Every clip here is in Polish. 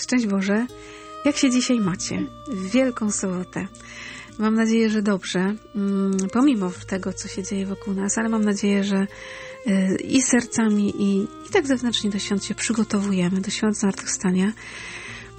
Szczęść Boże. Jak się dzisiaj macie? Wielką Sobotę. Mam nadzieję, że dobrze, mm, pomimo tego, co się dzieje wokół nas, ale mam nadzieję, że y, i sercami, i, i tak zewnętrznie do świąt się przygotowujemy, do świąt zmartwychwstania.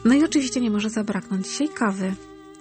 No i oczywiście nie może zabraknąć dzisiaj kawy.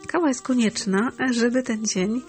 Kawa jest konieczna, żeby ten dzień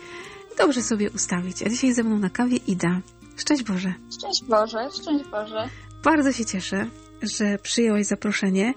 dobrze sobie ustawić. A dzisiaj ze mną na kawie Ida. Szczęść Boże. Szczęść Boże, szczęść Boże. Bardzo się cieszę, że przyjąłeś zaproszenie.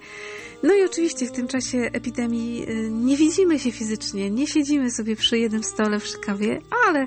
No i oczywiście w tym czasie epidemii y, nie widzimy się fizycznie, nie siedzimy sobie przy jednym stole przy kawie, ale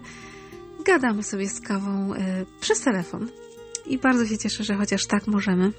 gadamy sobie z kawą y, przez telefon. I bardzo się cieszę, że chociaż tak możemy.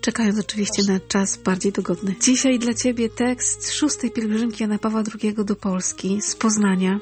Czekając oczywiście na czas bardziej dogodny. Dzisiaj dla Ciebie tekst szóstej pielgrzymki Jana Pawła II do Polski z Poznania,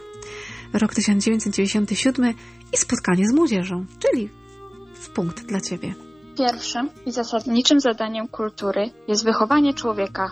rok 1997 i spotkanie z młodzieżą, czyli w punkt dla Ciebie. Pierwszym i zasadniczym zadaniem kultury jest wychowanie człowieka,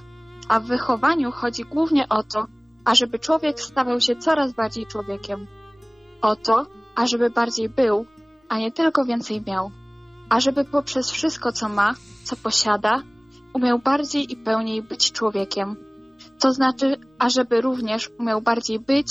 a w wychowaniu chodzi głównie o to, ażeby człowiek stawał się coraz bardziej człowiekiem. O to, ażeby bardziej był, a nie tylko więcej miał. Ażeby poprzez wszystko, co ma, co posiada, umiał bardziej i pełniej być człowiekiem. To znaczy, ażeby również umiał bardziej być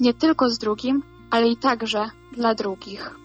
nie tylko z drugim, ale i także dla drugich.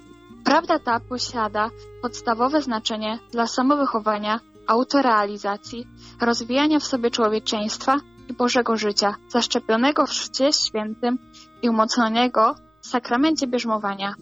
Prawda ta posiada podstawowe znaczenie dla samowychowania, autorealizacji, rozwijania w sobie człowieczeństwa i Bożego życia, zaszczepionego w Chrzcie Świętym i umocnionego w sakramencie bierzmowania.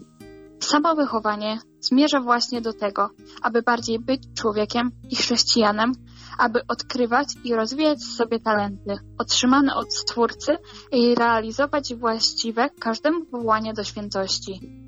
Samowychowanie zmierza właśnie do tego, aby bardziej być człowiekiem i chrześcijanem, aby odkrywać i rozwijać w sobie talenty otrzymane od Stwórcy i realizować właściwe każdemu powołanie do świętości.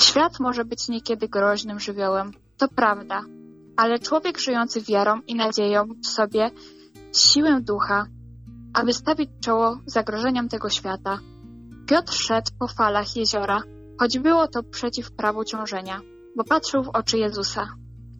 Świat może być niekiedy groźnym żywiołem, to prawda, ale człowiek żyjący wiarą i nadzieją w sobie siłę ducha, aby stawić czoło zagrożeniom tego świata. Piotr szedł po falach jeziora, choć było to przeciw prawu ciążenia, bo patrzył w oczy Jezusa.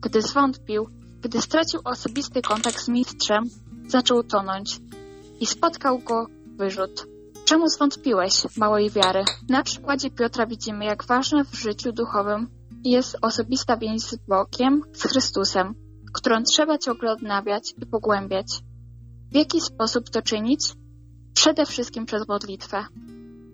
Gdy zwątpił, gdy stracił osobisty kontakt z mistrzem, zaczął tonąć i spotkał go wyrzut. Czemu zwątpiłeś, małej wiary? Na przykładzie Piotra widzimy, jak ważna w życiu duchowym jest osobista więź z Bogiem, z Chrystusem, którą trzeba ciągle odnawiać i pogłębiać. W jaki sposób to czynić? Przede wszystkim przez modlitwę.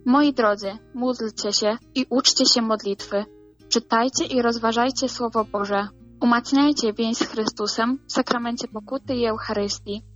Moi drodzy, módlcie się i uczcie się modlitwy. Czytajcie i rozważajcie Słowo Boże. Umacniajcie więź z Chrystusem w sakramencie pokuty i Eucharystii.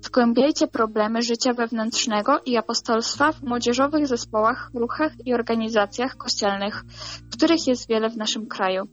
Zgłębiajcie problemy życia wewnętrznego i apostolstwa w młodzieżowych zespołach, ruchach i organizacjach kościelnych, których jest wiele w naszym kraju.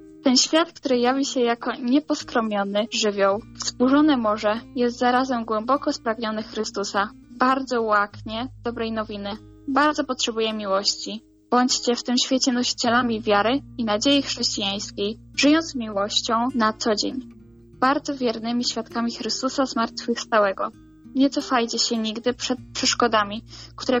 Ten świat, który jawi się jako nieposkromiony żywioł, wzburzone morze, jest zarazem głęboko spragniony Chrystusa. Bardzo łaknie dobrej nowiny. Bardzo potrzebuje miłości. Bądźcie w tym świecie nosicielami wiary i nadziei chrześcijańskiej, żyjąc miłością na co dzień bardzo wiernymi świadkami Chrystusa zmartwychwstałego. Nie cofajcie się nigdy przed przeszkodami, które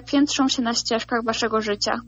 piętrzą się na ścieżkach waszego życia.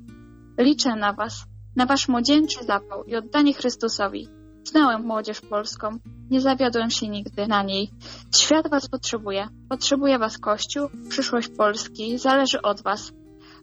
Liczę na was, na wasz młodzieńczy zapał i oddanie Chrystusowi. Znałem młodzież polską, nie zawiodłem się nigdy na niej. Świat was potrzebuje, potrzebuje was Kościół, przyszłość Polski zależy od was.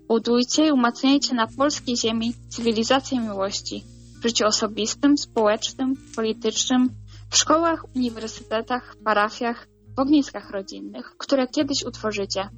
Budujcie i umacniajcie na polskiej ziemi cywilizację miłości w życiu osobistym, społecznym, politycznym, w szkołach, uniwersytetach, parafiach, w ogniskach rodzinnych, które kiedyś utworzycie.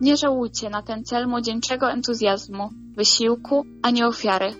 Nie żałujcie na ten cel młodzieńczego entuzjazmu, wysiłku, a nie ofiary.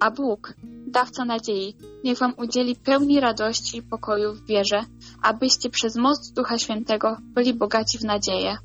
A Bóg, dawca nadziei, niech wam udzieli pełni radości i pokoju w wierze, abyście przez moc Ducha Świętego byli bogaci w nadzieję.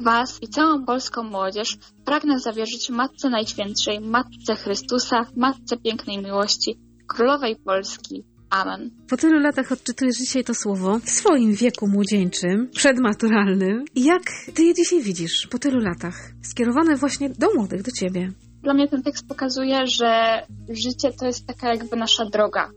Was i całą polską młodzież pragnę zawierzyć Matce Najświętszej, Matce Chrystusa, Matce Pięknej Miłości, Królowej Polski, Amen. Po tylu latach odczytujesz dzisiaj to słowo w swoim wieku młodzieńczym, przedmaturalnym. Jak ty je dzisiaj widzisz po tylu latach? Skierowane właśnie do młodych, do ciebie. Dla mnie ten tekst pokazuje, że życie to jest taka jakby nasza droga,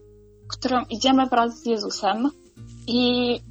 którą idziemy wraz z Jezusem. I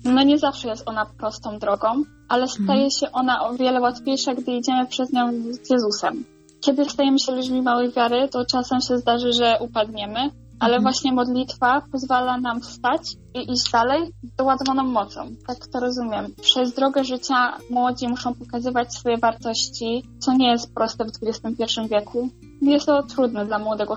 no nie zawsze jest ona prostą drogą, ale staje mhm. się ona o wiele łatwiejsza, gdy idziemy przez nią z Jezusem. Kiedy stajemy się ludźmi małej wiary, to czasem się zdarzy, że upadniemy, ale mhm. właśnie modlitwa pozwala nam wstać i iść dalej z doładowaną mocą. Tak to rozumiem. Przez drogę życia młodzi muszą pokazywać swoje wartości, co nie jest proste w XXI wieku. Jest to trudne dla młodego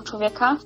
człowieka,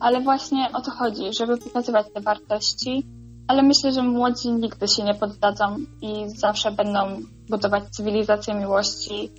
ale właśnie o to chodzi, żeby pokazywać te wartości, ale myślę, że młodzi nigdy się nie poddadzą i zawsze będą budować cywilizację miłości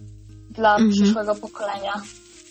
dla Mhm. przyszłego pokolenia.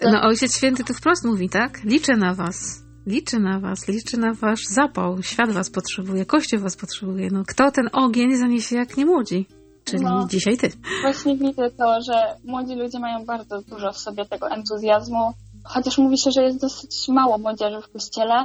No Ojciec Święty tu wprost mówi, tak? Liczę na was. Liczę na was, liczę na wasz zapał. Świat was potrzebuje, Kościół was potrzebuje. No, kto ten ogień zaniesie jak nie młodzi? Czyli No. dzisiaj ty. Właśnie widzę to, że młodzi ludzie mają bardzo dużo w sobie tego entuzjazmu. Chociaż mówi się, że jest dosyć mało młodzieży w kościele,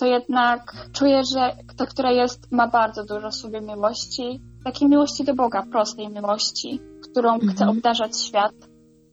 to jednak czuję, że ta, która jest, ma bardzo dużo w sobie miłości. Takiej miłości do Boga, prostej miłości, którą chce Mhm. obdarzać świat.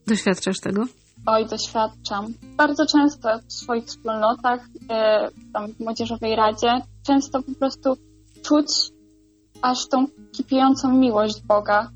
Doświadczasz tego? Oj, doświadczam. Bardzo często w swoich wspólnotach, e, tam w młodzieżowej radzie, często po prostu czuć aż tą kipiącą miłość Boga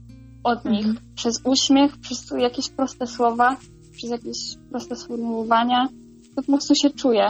od nich. Mhm. Przez uśmiech, przez jakieś proste słowa, przez jakieś proste sformułowania. To po prostu się czuje.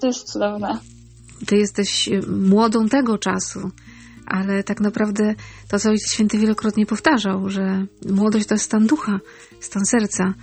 To jest cudowne. Ty jesteś y, młodą tego czasu, ale tak naprawdę to, co Ojciec Święty wielokrotnie powtarzał, że młodość to jest stan ducha, stan serca.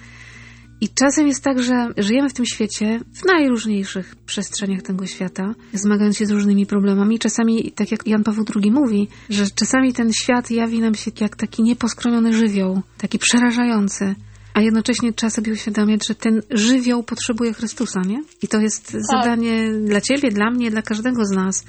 I czasem jest tak, że żyjemy w tym świecie, w najróżniejszych przestrzeniach tego świata, zmagając się z różnymi problemami. Czasami, tak jak Jan Paweł II mówi, że czasami ten świat jawi nam się jak taki nieposkromiony żywioł, taki przerażający. A jednocześnie trzeba sobie uświadamiać, że ten żywioł potrzebuje Chrystusa, nie? I to jest zadanie dla ciebie, dla mnie, dla każdego z nas,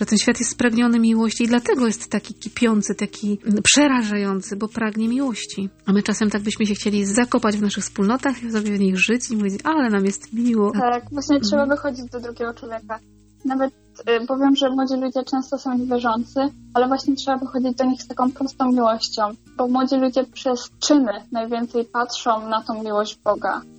że ten świat jest spragniony miłości i dlatego jest taki kipiący, taki przerażający, bo pragnie miłości. A my czasem tak byśmy się chcieli zakopać w naszych wspólnotach i sobie w nich żyć i mówić, ale nam jest miło. Tak, właśnie trzeba wychodzić do drugiego człowieka. Nawet y, powiem, że młodzi ludzie często są niewierzący, ale właśnie trzeba wychodzić do nich z taką prostą miłością, bo młodzi ludzie przez czyny najwięcej patrzą na tą miłość Boga.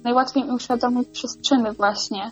Najłatwiej im uświadomić przez czyny właśnie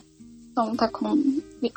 tą taką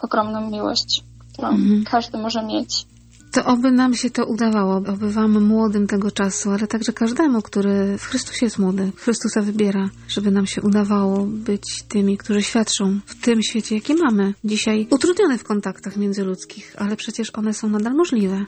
ogromną miłość, którą Mhm. każdy może mieć. To oby nam się to udawało, oby wam młodym tego czasu, ale także każdemu, który w Chrystusie jest młody, Chrystusa wybiera, żeby nam się udawało być tymi, którzy świadczą w tym świecie, jaki mamy. Dzisiaj utrudnione w kontaktach międzyludzkich, ale przecież one są nadal możliwe.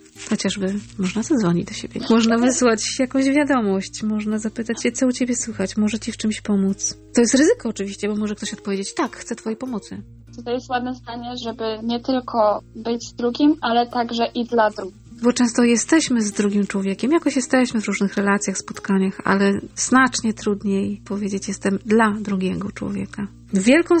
Chociażby można zadzwonić do siebie. Można wysłać jakąś wiadomość, można zapytać się, co u ciebie słychać, może ci w czymś pomóc. To jest ryzyko oczywiście, bo może ktoś odpowiedzieć, tak, chcę twojej pomocy. To jest ładne zdanie, żeby nie tylko być z drugim, ale także i dla drugich. Bo często jesteśmy z drugim człowiekiem, jakoś jesteśmy w różnych relacjach, spotkaniach, ale znacznie trudniej powiedzieć jestem dla drugiego człowieka. Wielką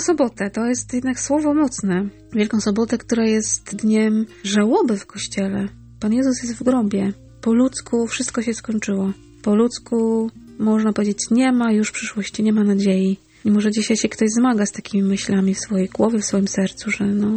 Sobotę to jest jednak słowo mocne. Wielką Sobotę, która jest dniem żałoby w kościele. Pan Jezus jest w grobie. Po ludzku wszystko się skończyło. Po ludzku można powiedzieć nie ma już przyszłości, nie ma nadziei. I może dzisiaj się ktoś zmaga z takimi myślami w swojej głowie, w swoim sercu, że no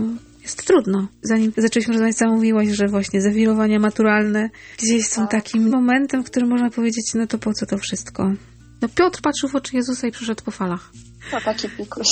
jest trudno. Zanim zaczęliśmy rozmawiać, sama mówiłaś, że właśnie zawirowania maturalne gdzieś są takim momentem, w którym można powiedzieć, no to po co to wszystko? No Piotr patrzył w oczy Jezusa i przyszedł po falach. To taki pikuś.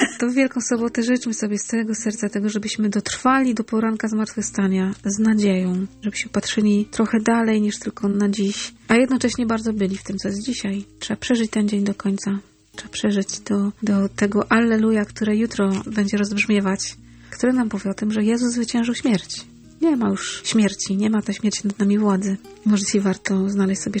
To Wielką Sobotę życzmy sobie z całego serca tego, żebyśmy dotrwali do poranka zmartwychwstania z nadzieją, żebyśmy patrzyli trochę dalej niż tylko na dziś, a jednocześnie bardzo byli w tym, co jest dzisiaj. Trzeba przeżyć ten dzień do końca. Trzeba przeżyć do, do tego Alleluja, które jutro będzie rozbrzmiewać, które nam powie o tym, że Jezus zwyciężył śmierć. Nie ma już śmierci, nie ma ta śmierci nad nami władzy. Może dzisiaj warto znaleźć sobie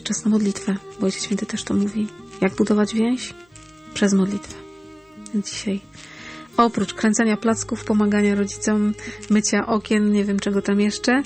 czas na modlitwę, bo Ojciec Święty też to mówi. Jak budować więź? Przez modlitwę. Więc dzisiaj oprócz kręcenia placków, pomagania rodzicom, mycia okien, nie wiem czego tam jeszcze,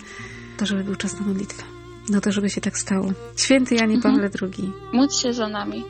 to żeby był czas na modlitwę. No to żeby się tak stało. Święty Janie Mhm. Pawle II. Módl się za nami.